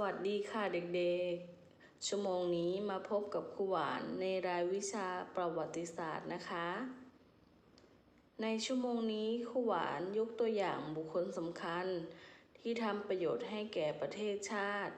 วัสดีค่ะเด็กๆ ชั่วโมงนี้มาพบกับครูหวานในรายวิชาประวัติศาสตร์นะคะ ในชั่วโมงนี้ครูหวานยกตัวอย่างบุคคลสำคัญ ที่ทำประโยชน์ให้แก่ประเทศชาติ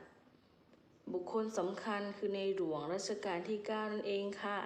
บุคคลสำคัญคือในหลวงรัชกาลที่ 9 นั่นเองค่ะ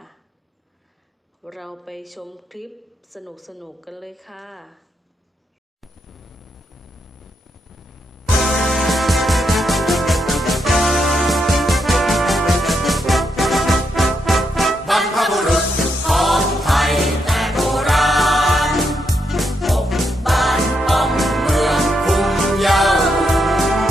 เราไปชมคลิปสนุกๆกันเลยค่ะ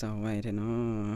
สาไว้เถอะเนาะ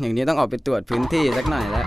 อย่างนี้ต้องออกไปตรวจพื้นที่สักหน่อยแล้ว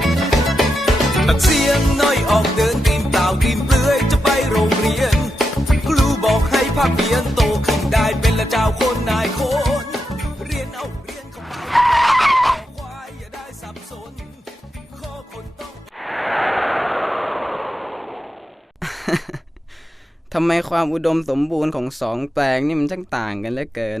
ทำไมความอุดมสมบูรณ์ของสองแปลงนี่มันช่างต่างกันเหลือเกิน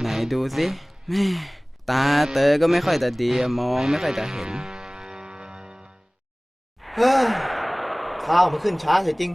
ไหนดูสิแม่ตาเตอก็ไม่ค่อยจะดีอะมองไม่ค่อยจะเห็น เฮ้ยข้าวมันขึ้นช้าเสียจริง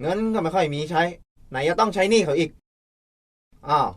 เงินก็ไม่ค่อยมีใช้ ไหนจะต้องใช้หนี้เขาอีก อ้าว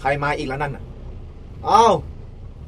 ใครมาอีกแล้วนั่นน่ะอ้าว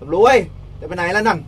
สำรวย จะไปไหนแล้วนั่น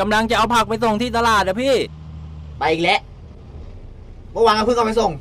กำลังจะเอาผักไปส่งที่ตลาดอะพี่ ไปอีกแล้ว เมื่อวานก็เพิ่งเอาไปส่ง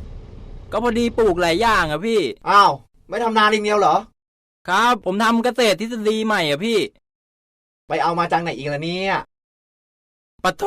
ก็พอดีปลูกหลายอย่างอะพี่ อ้าว ไม่ทำนาอีกเดียวเหรอ ครับ ผมทำเกษตรทฤษฎีใหม่อะพี่ไปเอามาจากไหนอีกล่ะเนี่ยปะโท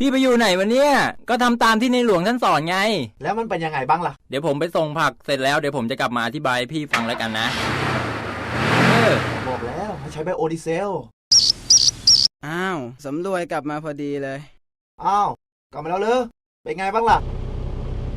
พี่ไปอยู่ไหนวะเนี่ย ก็ทำตามที่ในหลวงท่านสอนไง แล้วมันเป็นยังไงบ้างล่ะ เดี๋ยวผมไปส่งผักเสร็จแล้วเดี๋ยวผมจะกลับมาอธิบายให้พี่ฟังแล้วกันนะ เออ บอกแล้วให้ใช้ไบโอดีเซล อ้าว สำรวยกลับมาพอดีเลย อ้าว กลับมาแล้วเลยเป็นไงบ้างล่ะ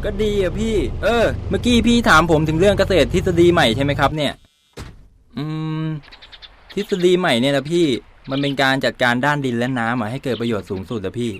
ก็ดีอะพี่ เออ เมื่อกี้พี่ถามผมถึงเรื่องเกษตรทฤษฎีใหม่ใช่ไหมครับ เนี่ย อืม ทฤษฎีใหม่เนี่ยนะพี่ มันเป็นการจัดการด้านดินและน้ำอะให้เกิดประโยชน์สูงสุดอะพี่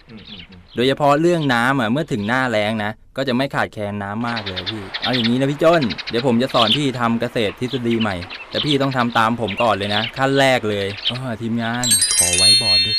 โดยเฉพาะเรื่องน้ำอะเมื่อถึงหน้าแล้งนะ ก็จะไม่ขาดแคลนน้ำมากเลยพี่ เอาอย่างนี้นะพี่จ้น เดี๋ยวผมจะสอนพี่ทำเกษตรทฤษฎีใหม่ แต่พี่ต้องทำตามผมก่อนเลยนะ ขั้นแรกเลยเออทีมงานขอไว้บอร์ดด้วย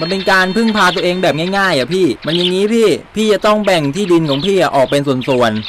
มันเป็นการพึ่งพาตัวเองแบบง่ายๆอะพี่ มันอย่างนี้พี่ พี่จะต้องแบ่งที่ดินของพี่อะออกเป็นส่วนๆ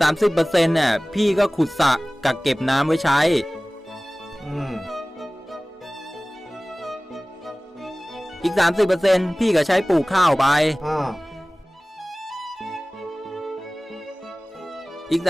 สามสิบเปอร์เซ็นต์น่ะพี่ก็ขุดสระกักเก็บน้ำไว้ใช้ อืม อีก30%พี่ก็ใช้ปลูกข้าวไป อ่า อีก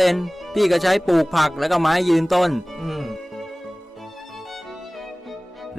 30%พี่ก็ใช้ปลูกผักแล้วก็ไม้ยืนต้น อืม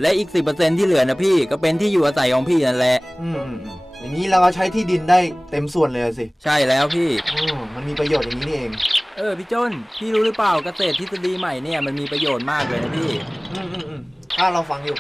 และอีก 10%ที่เหลือนะพี่ก็เป็นที่อยู่อาศัยของพี่นั่นแหละอืมอืมอืมอย่างนี้เราก็ใช้ที่ดินได้เต็มส่วนเลยสิใช่แล้วพี่ อืมมันมีประโยชน์อย่างนี้นี่เองเออพี่จ้นพี่รู้หรือเปล่าเกษตรทฤษฎีใหม่เนี่ยมันมีประโยชน์มากเลยนะพี่ อืมอืมอืมถ้าเราฟังอยู่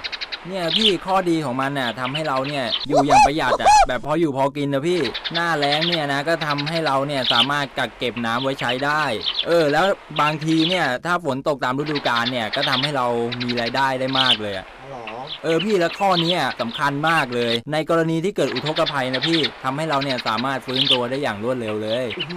เนี่ยพี่ข้อดีของมันน่ะทำให้เราเนี่ยอยู่อย่างประหยัดอะแบบพออยู่พอกินนะพี่ หน้าแล้งเนี่ยนะก็ทำให้เราเนี่ยสามารถกักเก็บน้ำไว้ใช้ได้ เออ แล้วบางทีเนี่ยถ้าฝนตกตามฤดูกาลเนี่ยก็ทำให้เรามีรายได้ได้มากเลยอะ หรอ เออพี่แล้วข้อนี้อะสำคัญมากเลย ในกรณีที่เกิดอุทกภัยนะพี่ทำให้เราเนี่ยสามารถฟื้นตัวได้อย่างรวดเร็วเลยโอ้โห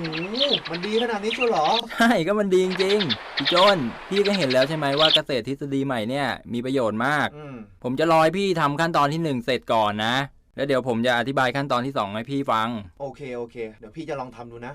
มันดีขนาดนี้ชัวร์เหรอใช่ก็มันดีจริงๆพี่โจนพี่ก็เห็นแล้วใช่ไหมว่าเกษตรทฤษฎีใหม่เนี่ยมีประโยชน์มากอืมผมจะรอให้พี่ทำขั้นตอนที่หนึ่งเสร็จก่อนนะแล้วเดี๋ยวผมจะอธิบายขั้นตอนที่สองให้พี่ฟัง โอเค โอเค เดี๋ยวพี่จะลองทำดูนะ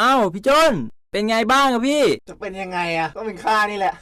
อ้าวพี่โจนเป็นไงบ้างอะพี่ จะเป็นยังไงอะก็เป็นข้านี่แหละ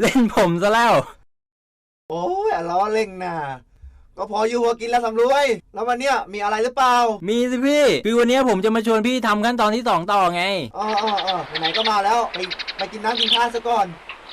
เล่นผมซะแล้ว โอ้ยล้อเล่งนะก็พออยู่พอกินแล้วสำรวย แล้ววันเนี้ยมีอะไรหรือเปล่ามีสิพี่คือวันนี้ผมจะมาชวนพี่ทำขั้นตอนที่สองต่อไง อ๋ออ๋ออ๋อไหนๆก็มาแล้วไปไปกินน้ำกินท่าซะก่อน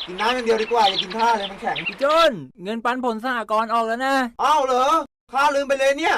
กินน้ำอย่างเดียวดีกว่าอย่ากินท่าเลยมันแข็งพี่โจนเงินปันผลสหกรณ์ออกแล้วนะ อ้าวเหรอข้าลืมไปเลยเนี่ย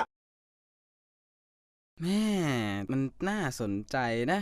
แม่มันน่าสนใจนะ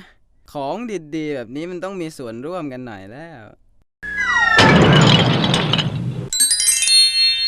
ของดีๆ แบบนี้มันต้องมีส่วนร่วมกันหน่อยแล้ว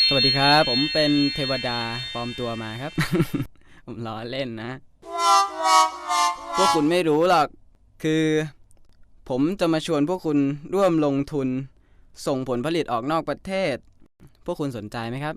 สวัสดีครับ ผมเป็นเทวดาปลอมตัวมาครับ ผมล้อเล่นนะ พวกคุณไม่รู้หรอก คือ ผมจะมาชวนพวกคุณร่วมลงทุน ส่งผลผลิตออกนอกประเทศ พวกคุณสนใจไหมครับ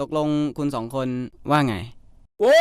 ตกลงคุณสองคนว่าไงโอ้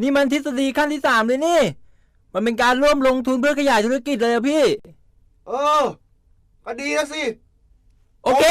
นี่มันทฤษฎีขั้นที่สามเลยนี่ มันเป็นการร่วมลงทุนเพื่อขยายธุรกิจเลยอะพี่ เออก็ดีแล้วสิ โอเค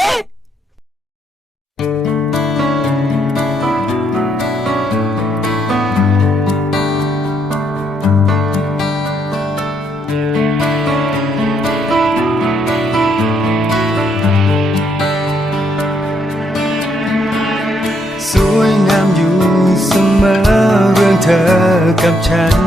กับฉัน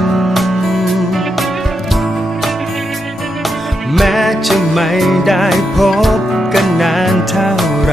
แม้จะไม่ได้พบกันนานเท่าไร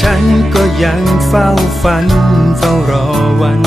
ฉันก็ยังเฝ้าฝันเฝ้ารอวัน